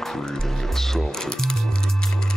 creating itself.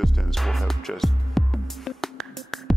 Existence will have just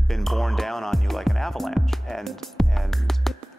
been borne down on you like an avalanche. And and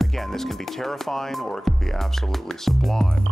again, this can be terrifying or it can be absolutely sublime.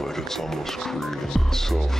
Like it's almost creating itself.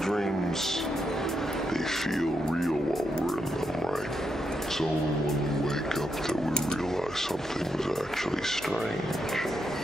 Dreams, they feel real while we're in them, right? It's only when we wake up that we something was actually strange.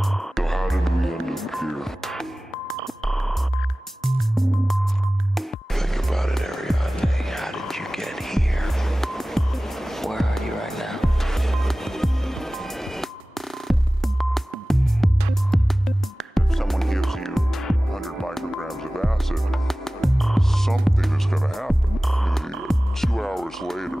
Two hours later,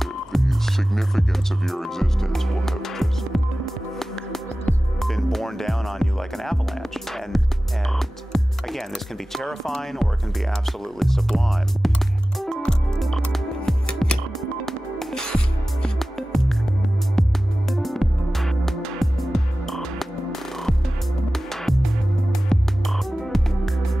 the, the significance of your existence will have just been borne down on you like an avalanche. And and again, this can be terrifying or it can be absolutely sublime.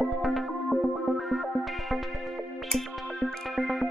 Thank you.